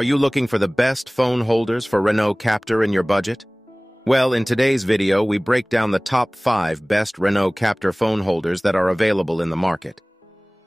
Are you looking for the best phone holders for Renault Captur in your budget? Well, in today's video, we break down the top 5 best Renault Captur phone holders that are available in the market.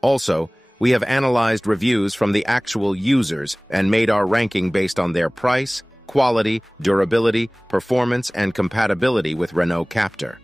Also, we have analyzed reviews from the actual users and made our ranking based on their price, quality, durability, performance, and compatibility with Renault Captur.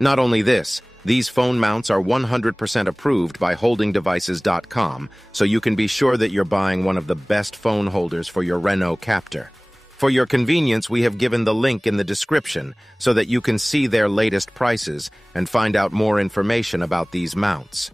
Not only this, these phone mounts are 100% approved by holdingdevices.com, so you can be sure that you're buying one of the best phone holders for your Renault Captur. For your convenience, we have given the link in the description so that you can see their latest prices and find out more information about these mounts.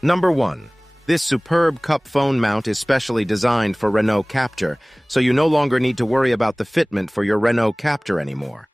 Number 1. This superb cup phone mount is specially designed for Renault Captur, so you no longer need to worry about the fitment for your Renault Captur anymore.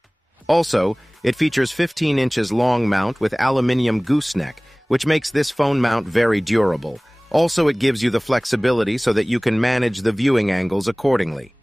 Also, it features 15 inches long mount with aluminium gooseneck, which makes this phone mount very durable. Also, it gives you the flexibility so that you can manage the viewing angles accordingly.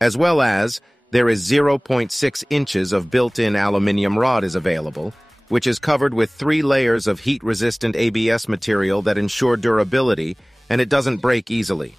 As well as, there is 0.6 inches of built-in aluminium rod is available, which is covered with three layers of heat-resistant ABS material that ensure durability, and it doesn't break easily.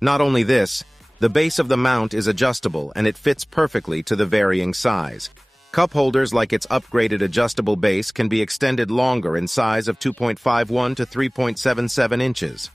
Not only this, the base of the mount is adjustable and it fits perfectly to the varying size. Cup holders like its upgraded adjustable base can be extended longer in size of 2.51 to 3.77 inches.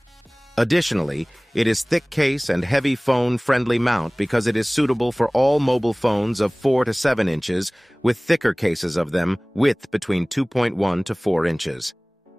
Additionally, it is thick case and heavy phone-friendly mount because it is suitable for all mobile phones of 4 to 7 inches with thicker cases of them, width between 2.1 to 4 inches.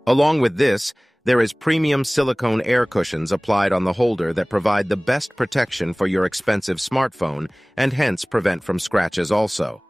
Along with this, there is premium silicone air cushions applied on the holder that provide the best protection for your expensive smartphone and hence prevent from scratches also.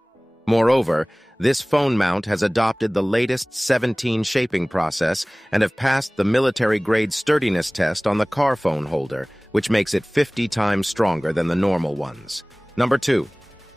Moreover, this phone mount has adopted the latest 17 shaping process and have passed the military-grade sturdiness test on the car phone holder, which makes it 50 times stronger than the normal ones. Number 2.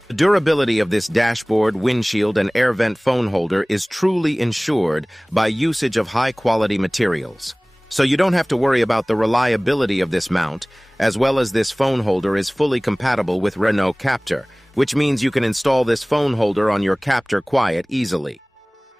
The durability of this dashboard, windshield, and air vent phone holder is truly ensured by usage of high-quality materials. So you don't have to worry about the reliability of this mount, as well as this phone holder is fully compatible with Renault Captur, which means you can install this phone holder on your Captur Quiet easily.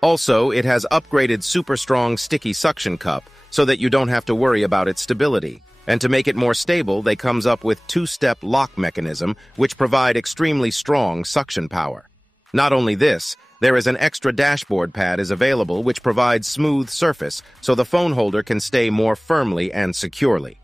Also, it has upgraded super strong sticky suction cup so that you don't have to worry about its stability. And to make it more stable, they comes up with two-step lock mechanism which provide extremely strong suction power. Not only this, there is an extra dashboard pad is available which provides smooth surface so the phone holder can stay more firmly and securely.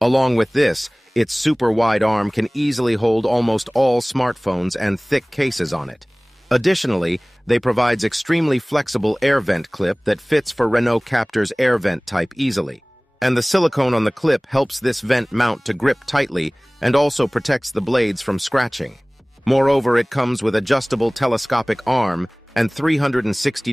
Along with this, its super wide arm can easily hold almost all smartphones and thick cases on it. Additionally, they provides extremely flexible air vent clip that fits for Renault Captur's air vent type easily. And the silicone on the clip helps this vent mount to grip tightly and also protects the blades from scratching. Moreover, it comes with adjustable telescopic arm and 360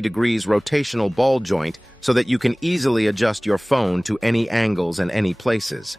degrees rotational ball joint so that you can easily adjust your phone to any angles and any places.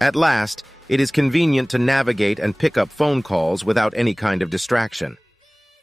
At last, it is convenient to navigate and pick up phone calls without any kind of distraction.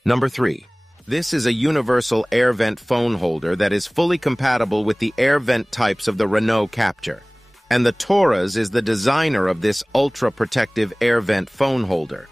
Number 3. This is a universal air vent phone holder that is fully compatible with the air vent types of the Renault Captur. And the TORRAS is the designer of this ultra-protective air vent phone holder.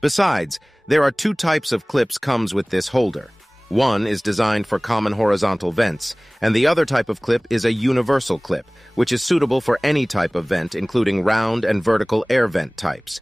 Besides, there are two types of clips comes with this holder. One is designed for common horizontal vents, and the other type of clip is a universal clip, which is suitable for any type of vent, including round and vertical air vent types.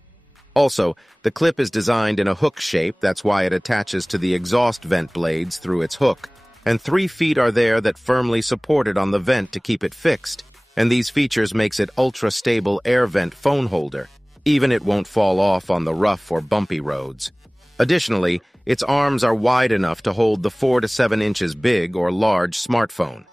Also, the clip is designed in a hook shape, that's why it attaches to the exhaust vent blades through its hook, and three feet are there that firmly support it on the vent to keep it fixed, and these features makes it ultra-stable air vent phone holder, even it won't fall off on the rough or bumpy roads. Additionally, its arms are wide enough to hold the 4 to 7 inches big or large smartphone.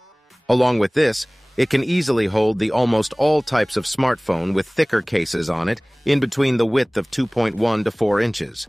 Along with this, it can easily hold the almost all types of smartphone with thicker cases on it in between the width of 2.1 to 4 inches.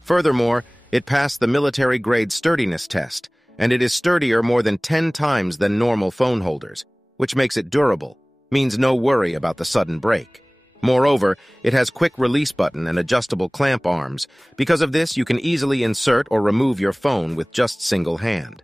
Furthermore, it passed the military-grade sturdiness test, and it is sturdier more than 10 times than normal phone holders, which makes it durable, means no worry about the sudden break. Moreover, it has quick release button and adjustable clamp arms. Because of this, you can easily insert or remove your phone with just single hand.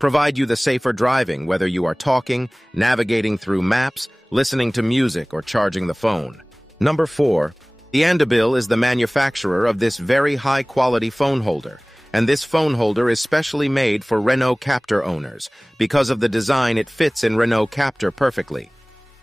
Provide you the safer driving whether you are talking, navigating through maps, listening to music, or charging the phone. Number 4. The Andobil is the manufacturer of this very high-quality phone holder, and this phone holder is specially made for Renault Captur owners. Because of the design, it fits in Renault Captur perfectly.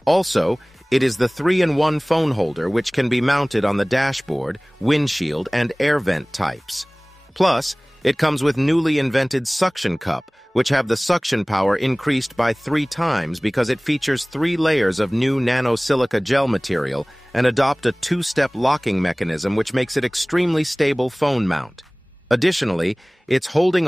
Also, It is the 3-in-1 phone holder which can be mounted on the dashboard, windshield, and air vent types. Plus, it comes with newly invented suction cup, which have the suction power increased by three times because it features three layers of new nanosilica gel material and adopt a two-step locking mechanism which makes it extremely stable phone mount. Additionally, its holding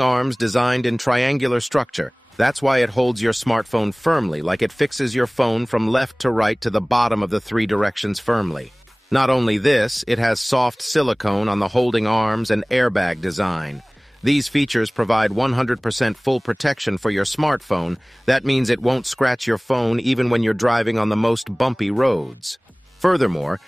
arms designed in triangular structure. That's why it holds your smartphone firmly, like it fixes your phone from left to right to the bottom of the three directions firmly. Not only this, it has soft silicone on the holding arms and airbag design. These features provide 100% full protection for your smartphone. That means it won't scratch your phone even when you're driving on the most bumpy roads. Furthermore,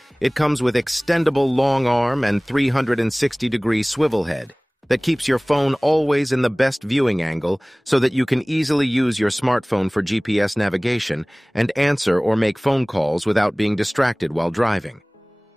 it comes with extendable long arm and 360-degree swivel head that keeps your phone always in the best viewing angle so that you can easily use your smartphone for GPS navigation and answer or make phone calls without being distracted while driving.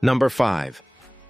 Number 5.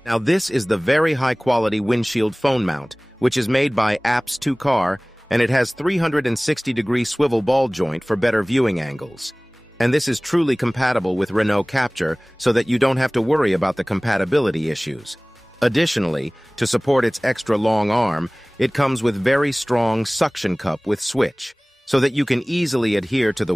Now this is the very high-quality windshield phone mount, which is made by Apps 2 Car, and it has 360-degree swivel ball joint for better viewing angles. And this is truly compatible with Renault Captur so that you don't have to worry about the compatibility issues. Additionally, to support its extra long arm, it comes with very strong suction cup with switch, so that you can easily adhere to the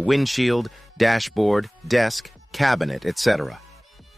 windshield, dashboard, desk, cabinet, etc.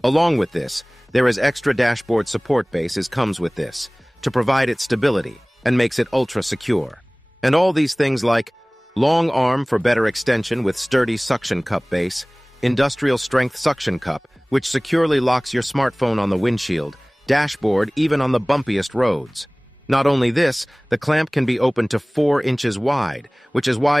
Along with this, there is extra dashboard support bases comes with this, to provide it stability and makes it ultra secure. And all these things like long arm for better extension with sturdy suction cup base, industrial strength suction cup, which securely locks your smartphone on the windshield, dashboard even on the bumpiest roads. Not only this, the clamp can be opened to 4 inches wide, which is why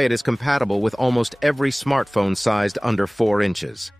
it is compatible with almost every smartphone sized under 4 inches.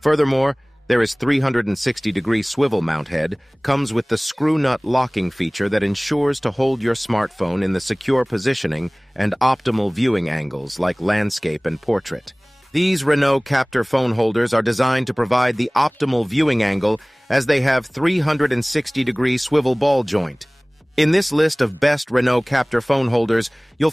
Furthermore, there is 360-degree swivel mount head, comes with the screw nut locking feature that ensures to hold your smartphone in the secure positioning and optimal viewing angles like landscape and portrait. These Renault Captur phone holders are designed to provide the optimal viewing angle as they have 360-degree swivel ball joint. In this list of best Renault Captur phone holders, you'll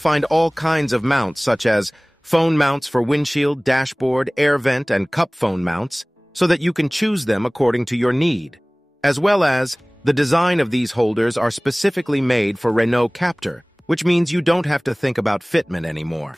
find all kinds of mounts such as phone mounts for windshield, dashboard, air vent, and cup phone mounts, so that you can choose them according to your need. As well as, the design of these holders are specifically made for Renault Captur, which means you don't have to think about fitment anymore.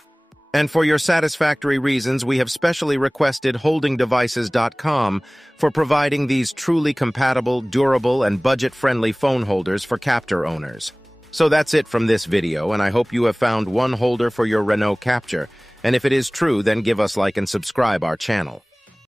And for your satisfactory reasons, we have specially requested holdingdevices.com for providing these truly compatible, durable, and budget-friendly phone holders for Captur owners. So that's it from this video, and I hope you have found one holder for your Renault Captur. And if it is true, then give us like and subscribe our channel.